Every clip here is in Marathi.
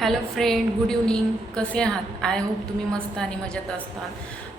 हॅलो फ्रेंड गुड इव्हनिंग कसे आहात? आय होप तुम्ही मस्त आणि मजेत असताल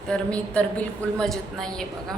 तर मी तर बिलकुल मजेत नाही आहे बघा.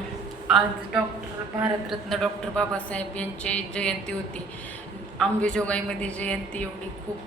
आज डॉक्टर भारतरत्न डॉक्टर बाबासाहेब यांची जयंती होती. अंबेजोगाईमध्ये जयंती एवढी खूप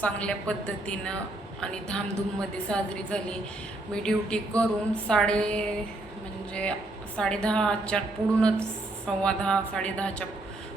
चांगल्या पद्धतीनं आणि धामधूममध्ये साजरी झाली. मी ड्युटी करून साडे म्हणजे साडेदहाच्या पुढूनच सव्वा दहा साडेदहाच्या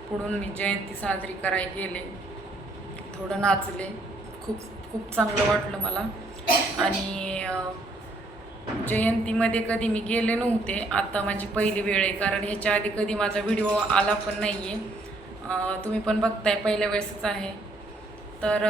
पुढून मी जयंती साजरी करायला गेले. थोडं नाचले. खूप खूप चांगलं वाटलं मला. आणि जयंतीमध्ये कधी मी गेले नव्हते आता माझी पहिली वेळ आहे. कारण ह्याच्या आधी कधी माझा व्हिडिओ आला पण नाही आहे तुम्ही पण बघताय पहिल्या वेळेसच आहे. तर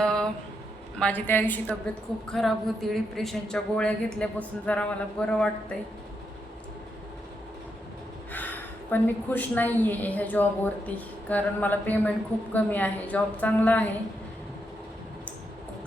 माझी त्या दिवशी तब्येत खूप खराब होती. डिप्रेशनच्या गोळ्या घेतल्यापासून जरा मला बरं वाटतंय. पण मी खुश नाही आहे ह्या जॉबवरती कारण मला पेमेंट खूप कमी आहे. जॉब चांगला आहे.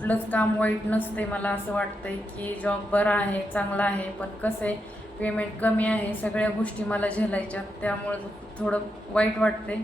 कुठलंच काम वाईट नसते मला असं वाटतंय की जॉब बरा आहे चांगला आहे पण कसं आहे पेमेंट कमी आहे सगळ्या गोष्टी मला झेलायच्या त्यामुळं थोडं वाईट वाटते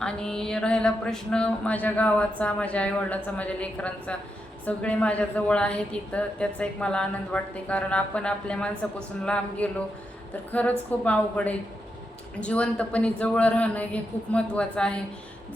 आणि राहिला प्रश्न माझ्या गावाचा माझ्या आईवडिलाचा माझ्या लेकरांचा. सगळे माझ्याजवळ आहेत इथं. त्याचा एक मला आनंद वाटते कारण आपण आपल्या माणसापासून लांब गेलो तर खरंच खूप अवघड आहे. जिवंतपणे जवळ राहणं हे खूप महत्त्वाचं आहे.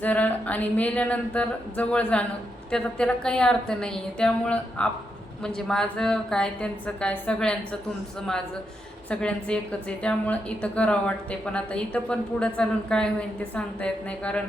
जर आणि मेल्यानंतर जवळ जाणं त्याचा त्याला काही अर्थ नाही आहे त्यामुळं आप म्हणजे माझं काय त्यांचं काय सगळ्यांचं तुमचं माझं सगळ्यांचं एकच आहे. त्यामुळं इथं करावं वाटते पण आता इथं पण पुढं चालून काय होईल ते सांगता येत नाही. कारण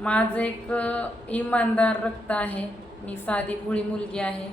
माझं एक इमानदार रक्त आहे. मी साधी भोळी मुलगी आहे.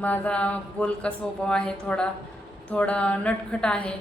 माझा बोलका स्वभाव आहे थोडा थोडा नटखट आहे.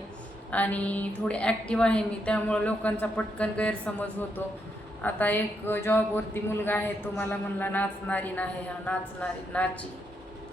आणि थोडी ॲक्टिव्ह आहे मी. त्यामुळं लोकांचा पटकन गैरसमज होतो. आता एक जॉबवरती मुलगा आहे तो मला म्हणला नाचणारी नाही हा नाचणारी नाची.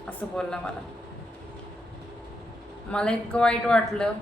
असं बोलला मला. मला इतकं वाईट वाटलं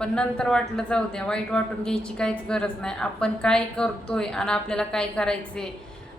पण नंतर वाटलं जाऊ द्या वाईट वाटून घ्यायची काहीच गरज नाही. आपण काय करतोय आणि आपल्याला काय करायचंय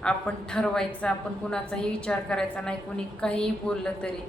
आपण ठरवायचं आपण कुणाचाही विचार करायचा नाही कुणी काहीही बोललं तरी.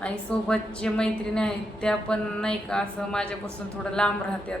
आणि सोबत जे मैत्रिणी आहेत त्या पण नाही का असं माझ्यापासून थोडं लांब राहतात.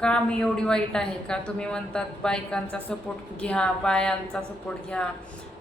का मी एवढी वाईट आहे का? तुम्ही म्हणतात बायकांचा सपोर्ट घ्या बायांचा सपोर्ट घ्या.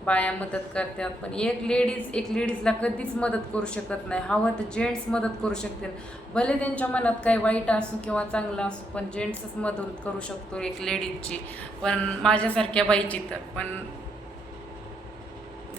बाया मदत करतात पण एक लेडीज एक लेडीजला कधीच मदत करू शकत नाही. हवं तर जेंट्स मदत करू शकतील. भले त्यांच्या मनात काही वाईट असू किंवा चांगलं असू पण जेंट्सच मदत करू शकतो एक लेडीजची पण माझ्यासारख्या बाईची तर. पण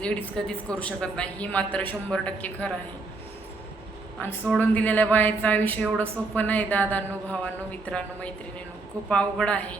लेडीज कधीच करू शकत नाही. ही मात्र शंभर टक्के खरं आहे. आणि सोडून दिलेल्या बायाचं आयुष्य एवढं सोपं नाही दादांनो भावांनो मित्रांनो मैत्रिणींनो. खूप अवघड आहे.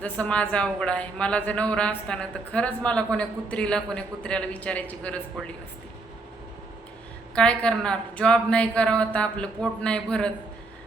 जसं माझं अवघड आहे. मला जर नवरा असताना तर खरंच मला कोण्या कुत्रीला कोण्या कुत्र्याला विचारायची गरज पडली नसती. काय करणार? जॉब नाही करावं तर आपलं पोट नाही भरत.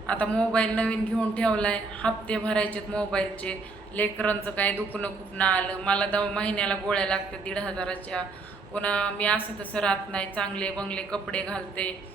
आता मोबाईल नवीन घेऊन ठेवलाय. हप्ते भरायचेत मोबाईलचे. लेकरांचं काय दुखणं खूप ना आलं. मला दवा महिन्याला गोळ्या लागतात दीड हजाराच्या. पुन्हा मी असं तसं राहत नाही. चांगले बंगले कपडे घालते.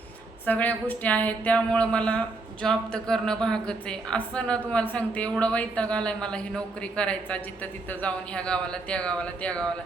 सगळ्या गोष्टी आहेत त्यामुळं मला जॉब तर करणं भागच आहे. असं ना तुम्हाला सांगते एवढं वैताग आलाय मला ही नोकरी करायचा जिथं तिथं जाऊन ह्या गावाला त्या गावाला त्या गावाला.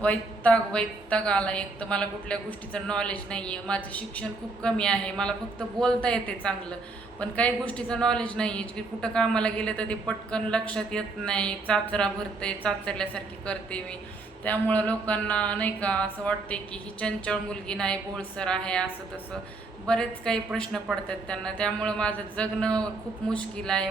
वैताग वैताग आला एक तर मला कुठल्या गोष्टीचं नॉलेज नाही आहे माझं शिक्षण खूप कमी आहे. मला फक्त बोलता येते चांगलं. पण काही गोष्टीचं नॉलेज नाही आहे की कुठं कामाला गेलं तर ते पटकन लक्षात येत नाही. चाचरा भरते चाचरल्यासारखी करते मी. त्यामुळं लोकांना नाही का असं वाटते की ही चंचळ मुलगी नाही बोळसर आहे असं तसं. बरेच काही प्रश्न पडतात त्यांना. त्यामुळं माझं जगणं खूप मुश्किल आहे.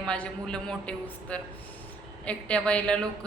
माझे मुलं मोठे होऊस तर. एकट्या बाईला लोक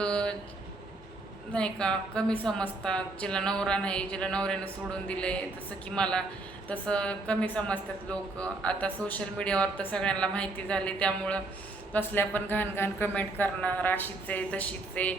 नाही का कमी समजतात. जिला नवरा नाही जिला नवऱ्यानं सोडून दिलंय. तसं की मला तसं कमी समजतात लोक. आता सोशल मीडियावर तर सगळ्यांना माहिती झाली. त्यामुळं कसल्या पण घाण घाण कमेंट करणार. अशीच आहे तशीच आहे.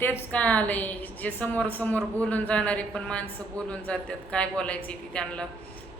तेच काय आलंय? जे समोर समोर बोलून जाणारे पण माणसं बोलून जातात. काय बोलायचे ती त्यांना?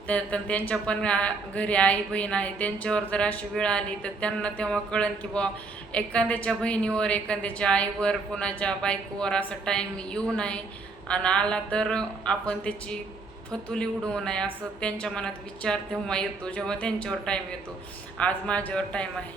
तर त्यांच्या पण घरी आई बहीण आहे त्यांच्यावर जर अशी वेळ आली तर त्यांना तेव्हा कळन की बुवा एखाद्याच्या बहिणीवर एखाद्याच्या आईवर कोणाच्या बायकोवर असं टाईम येऊ नये. आणि आला तर आपण त्याची फतुली उडवू नये असं त्यांच्या मनात विचार तेव्हा येतो जेव्हा त्यांच्यावर टाईम येतो. आज माझ्यावर टाईम आहे.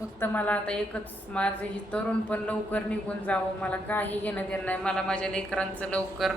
फक्त मला आता एकच माझं हे तरुण पण लवकर निघून जावं मला काही घेणं देणं नाही. मला माझ्या लेकरांचं लवकर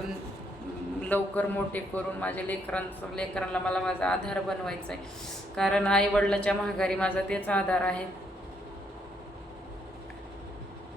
लवकर मोठे करून माझ्या लेकरांचं लेकरांना मला माझा आधार बनवायचा आहे कारण आईवडिलाच्या महागारी माझा तेच आधार आहे.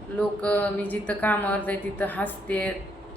लोक मी जिथं कामावर जाय तिथं हसते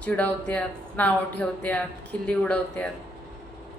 चिडवत्यात नावं ठेवत्यात खिल्ली उडवत्यात.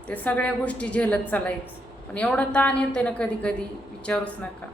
ते सगळ्या गोष्टी झेलत चालायचं. पण एवढं ताण येते ना कधी कधी विचारूच नका.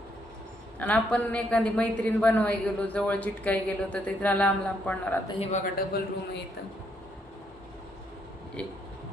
आणि आपण एखादी मैत्रीण बनवाय गेलो जवळ चिटकाय गेलो तर ते तिला लांब लांब पडणार. आता हे बघा डबल रूम आहे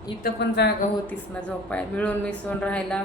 इथं पण जागा होतीच ना झोपाय मिळून मिसळून राहायला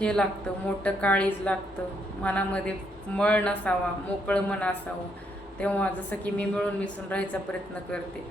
हे लागतं मोठं काळीज लागतं. मनामध्ये मळ नसावा मोकळं मन असावं. तेव्हा जसं की मी मिळून मिसळून राहायचा प्रयत्न करते.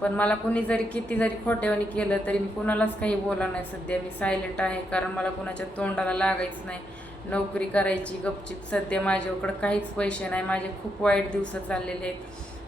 पण मला कुणी जरी किती जरी खोट्यावानी केलं तरी मी कुणालाच काही बोला नाही सध्या. मी सायलेंट आहे कारण मला कुणाच्या तोंडाला लागायचं नाही. नोकरी करायची गपचिप. सध्या माझ्याकडं काहीच पैसे नाही. माझे खूप वाईट दिवस चाललेले आहेत.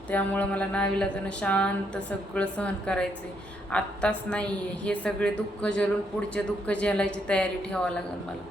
त्यामुळं मला नाविलाजानं शांत सगळं सहन करायचं आहे आत्ताच नाही आहे हे सगळे दुःख जलून पुढचे दुःख झेलायची तयारी ठेवावं लागेल मला.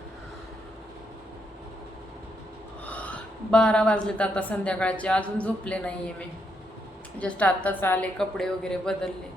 बारा वाजलेत आता संध्याकाळचे. अजून झोपले नाही आहे मी. जस्ट आत्ताच आले कपडे वगैरे बदलले.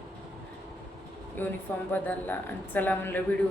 युनिफॉर्म बदलला आणि चला म्हणलं व्हिडिओ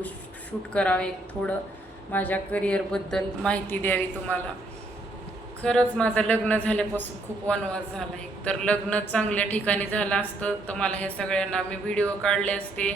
शूट करावे एक थोडं. माझ्या करिअरबद्दल माहिती द्यावी तुम्हाला. खरंच माझं लग्न झाल्यापासून खूप वनवास झाला. एक तर लग्न चांगल्या ठिकाणी झालं असतं तर मला हे सगळ्यांना मी व्हिडिओ काढले असते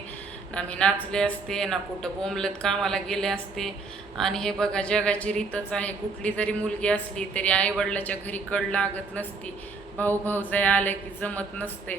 ना मी नाचले असते ना कुठं बोंबलत कामाला गेले असते. आणि हे बघा जगाची रीतच आहे. कुठली जरी मुलगी असली तरी आईवडिलाच्या घरी कड लागत नसती. भाऊ भाऊजाई आले की जमत नसते.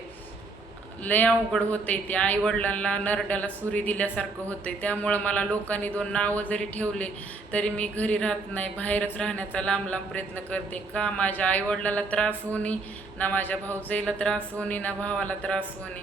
लय अवघड होते ते. आई वडिलांना नरड्याला सुरी दिल्यासारखं होते त्यामुळं मला लोकांनी दोन नावं जरी ठेवले तरी मी घरी राहत नाही. बाहेरच राहण्याचा लांब लांब प्रयत्न करते. का माझ्या आई वडिलाला त्रास होणे ना माझ्या भाऊजाईला त्रास होणे ना भावाला त्रास होणे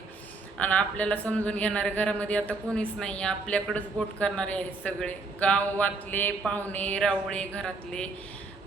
आणि आपल्याला समजून घेणाऱ्या घरामध्ये आता कोणीच नाही आपल्याकडंच बोट करणारे आहेत सगळे. गावातले पाहुणे रावळे घरातले.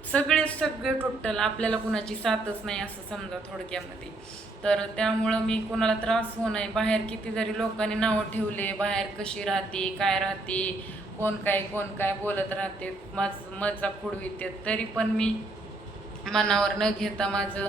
सगळे सगळे टोटल आपल्याला कुणाची साथच नाही असं समजा थोडक्यामध्ये. तर त्यामुळं मी कोणाला त्रास होऊ नये. बाहेर किती जरी लोकांनी नावं ठेवले. बाहेर कशी राहते काय राहते कोण काय कोण काय बोलत राहते माझ मजा फुडविते तरी पण मी मनावर न घेता माझं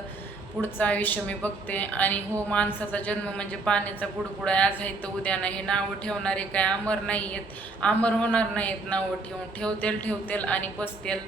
पुढचं आयुष्य मी बघते. आणि हो माणसाचा जन्म म्हणजे पाण्याचा बुडबुडा आज आहे तर उद्या नाही. हे नावं ठेवणारे काय? अमर नाही आहेत अमर होणार नाहीत नावं ठेवून. ठेवतेल ठेवतेल आणि पसतेल.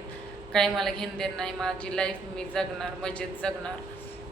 काही मला घेण देण नाही. माझी लाईफ मी जगणार मजेत जगणार.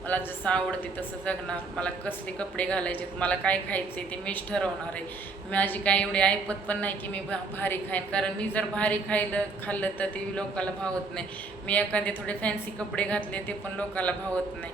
मला जसं आवडते तसं जगणार. मला कसले कपडे घालायचे मला काय खायचे ते मीच ठरवणार आहे. माझी काय एवढी ऐपत पण नाही की मी भा भारी खाईन. कारण मी जर भारी खायलं खाल्लं तर ते लोकाला भावत नाही. मी एखादे थोडे फॅन्सी कपडे घातले ते पण लोकाला भावत नाही.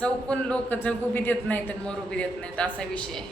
चौकून लोक जगू बी देत नाहीत तर मरू बी देत नाहीत. असा विषय आहे.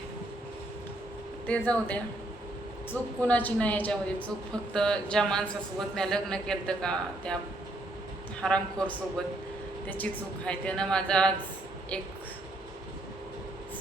ते जाऊ द्या. चूक कुणाची नाही याच्यामध्ये? चूक फक्त ज्या माणसासोबत मी लग्न केलं का त्या हरामखोरसोबत त्याची चूक आहे. त्यानं माझं आज एक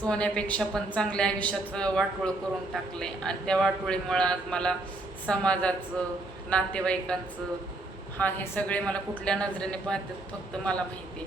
सोन्यापेक्षा पण चांगल्या आयुष्याचं वाटोळ करून टाकलं आहे आणि त्या वाटोळीमुळं आज मला समाजाचं नातेवाईकांचं हा हे सगळे मला कुठल्या नजरेने पाहतात फक्त मला माहिती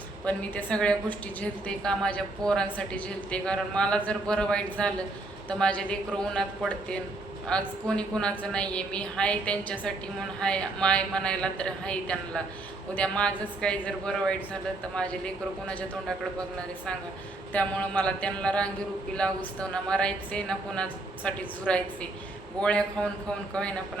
पण मी त्या सगळ्या गोष्टी झेलते का? माझ्या पोरांसाठी झेलते. कारण मला जर बरं वाईट झालं तर माझे लेकरं उन्हात पडते आज कोणी कुणाचं नाही आहे मी हाय त्यांच्यासाठी म्हणून हाय माय म्हणायला तर हाय त्यांना. उद्या माझंच काही जर बरं वाईट झालं तर माझे लेकरं कोणाच्या तोंडाकडे बघणारे सांगा. त्यामुळं मला त्यांना रांगीरूपी रुपी तर ना मारायचे ना कोणासाठी झुरायचे गोळ्या खाऊन खाऊन काय ना पण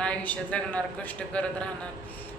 आयुष्य जगणार कष्ट करत राहणार.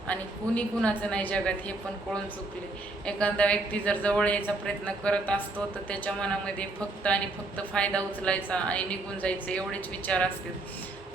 आणि कुणी कुणाचं नाही जगात हे पण कळून चुकले एखादा व्यक्ती जर जवळ यायचा प्रयत्न करत असतो तर त्याच्या मनामध्ये फक्त आणि फक्त फायदा उचलायचा आणि निघून जायचं एवढेच विचार असतील.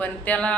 पण त्याला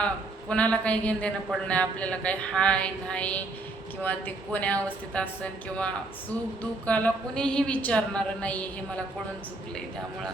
कोणाला काही घेणं देणं पडलं नाही. आपल्याला काही हाय नाही किंवा ते कोण्या अवस्थेत असेल किंवा सुख दुःखाला कोणीही विचारणारं नाही हे मला कळून चुकले त्यामुळं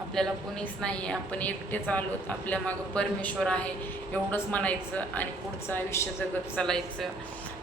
आपल्याला कोणीच नाही आहे आपण एकटेच आलोत. आपल्या मागं परमेश्वर आहे. एवढंच म्हणायचं आणि पुढचं आयुष्य जगत चालायचं.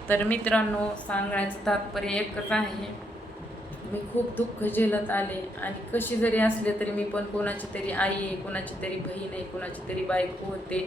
तर मित्रांनो सांगण्याचं तात्पर्य एकच आहे. मी खूप दुःख झेलत आले. आणि कशी जरी असले तरी मी पण कोणाची तरी आई आहे कोणाची तरी बहीण आहे कोणाची तरी बायको होते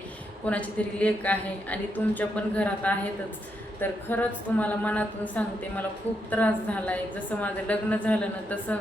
कोणाची तरी लेक आहे आणि तुमच्या पण घरात आहेतच. तर खरंच तुम्हाला मनातून सांगते मला खूप त्रास झाला आहे जसं माझं लग्न झालं ना तसं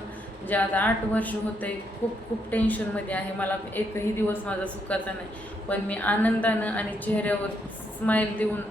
जे आता आठ वर्ष होते खूप खूप टेन्शनमध्ये आहे. मला एकही दिवस माझा सुखाचा नाही. पण मी आनंदानं आणि चेहऱ्यावर स्माईल देऊन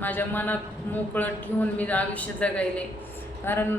माझ्या मनात मोकळं ठेवून मी आयुष्य जगायले. कारण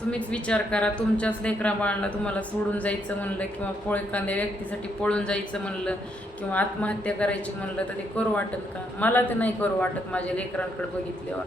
तुम्हीच विचार करा तुमच्याच लेकरा बाळाला तुम्हाला सोडून जायचं म्हणलं किंवा पोळ एखाद्या व्यक्तीसाठी पळून जायचं म्हणलं किंवा आत्महत्या करायची म्हणलं तर ते करू वाटत का? मला ते नाही करू वाटत माझ्या लेकरांकडे बघितल्यावर.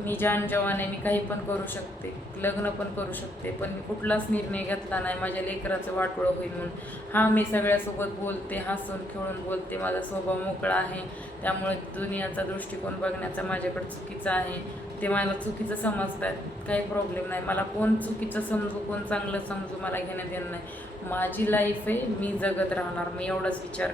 मी जान जवान आहे मी काही पण करू शकते लग्न पण करू शकते पण मी कुठलाच निर्णय घेतला नाही माझ्या लेकराचं वाटोळं होईल म्हणून. हा मी सगळ्यासोबत बोलते हसून खेळून बोलते माझा स्वभाव मोकळा आहे त्यामुळे दुनियाचा दृष्टिकोन बघण्याचा माझ्याकडे चुकीचा आहे. ते मला चुकीचं समजतात. काही प्रॉब्लेम नाही. मला कोण चुकीचं समजू कोण चांगलं समजू मला घेणं देणं नाही. माझी लाईफ आहे मी जगत राहणार. मी एवढाच विचार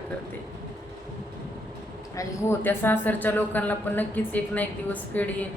करते. आणि हो त्या सासरच्या लोकांना पण नक्कीच एक ना एक दिवस फेड येईल.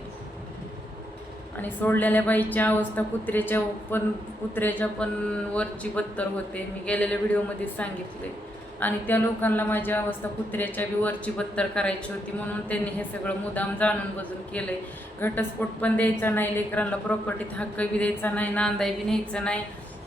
आणि सोडलेल्या बाईच्या अवस्था कुत्र्याच्या पण कुत्र्याच्या पण वरची बत्तर होते. मी गेलेल्या व्हिडिओमध्ये सांगितले आणि त्या लोकांना माझी अवस्था कुत्र्याच्या बी वरची बत्तर करायची होती म्हणून त्यांनी हे सगळं मुदाम जाणून बजून केलंय. घटस्फोट पण द्यायचा नाही लेकरांना प्रॉपर्टीत हक्क बी द्यायचा नाही नांदाय बी न्यायचं नाही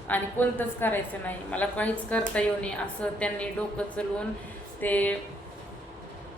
आणि कोणतंच करायचं नाही. मला काहीच करता येऊ नये असं त्यांनी डोकं चलवून ते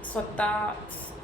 स्वतः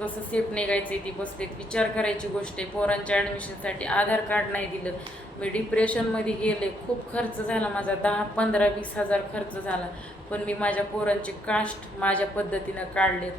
कसं सेफ निघायचं आहे ती बसलेत. विचार करायची गोष्ट आहे. पोरांच्या ॲडमिशनसाठी आधार कार्ड नाही दिलं. मी डिप्रेशनमध्ये गेले. खूप खर्च झाला माझा. दहा पंधरा वीस हजार खर्च झाला. पण मी माझ्या पोरांचे कास्ट माझ्या पद्धतीनं काढलेत.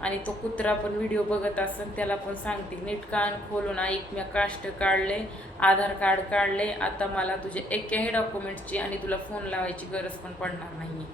आणि तो कुत्रा पण व्हिडिओ बघत असेल त्याला पण सांगते नीट कान खोलून ऐक मी कास्ट काढले आधार कार्ड काढले आता मला तुझे एकही डॉक्युमेंट्सची आणि तुला फोन लावायची गरज पण पडणार नाही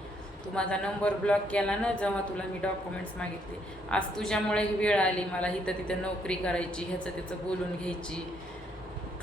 तू माझा नंबर ब्लॉक केला ना जेव्हा तुला मी डॉक्युमेंट्स मागितले. आज तुझ्यामुळे ही वेळ आली मला इथं तिथं नोकरी करायची ह्याचं त्याचं बोलून घ्यायची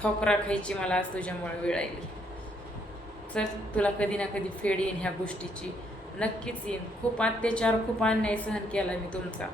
ठोकरा खायची मला आज तुझ्यामुळे वेळ आली. चल तुला कधी ना कधी फेड येईन ह्या गोष्टीची नक्कीच येईन. खूप अत्याचार खूप अन्याय सहन केला मी तुमचा.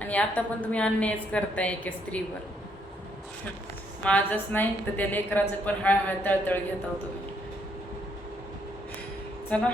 आणि आता पण तुम्ही अन्यायच करताय एका स्त्रीवर. माझंच नाही तर त्या लेकराचं पण हळहळ तळतळ घेत आहोत तुम्ही. चला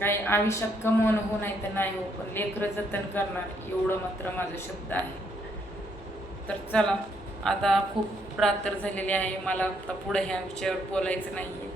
काही आयुष्यात कमवणं हो नाही तर नाही हो पण लेकरं जतन करणार एवढं मात्र माझा शब्द आहे. तर चला आता खूप रात्र झालेली आहे मला आता पुढे ह्या विषयावर बोलायचं नाही आहे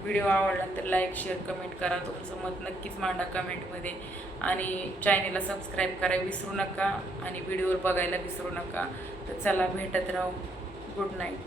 व्हिडिओ आवडला तर लाईक शेअर कमेंट करा. तुमचं मत नक्कीच मांडा कमेंटमध्ये. आणि चॅनेलला सबस्क्राईब करायला विसरू नका. आणि व्हिडिओवर बघायला विसरू नका. तर चला भेटत राहू. Good night.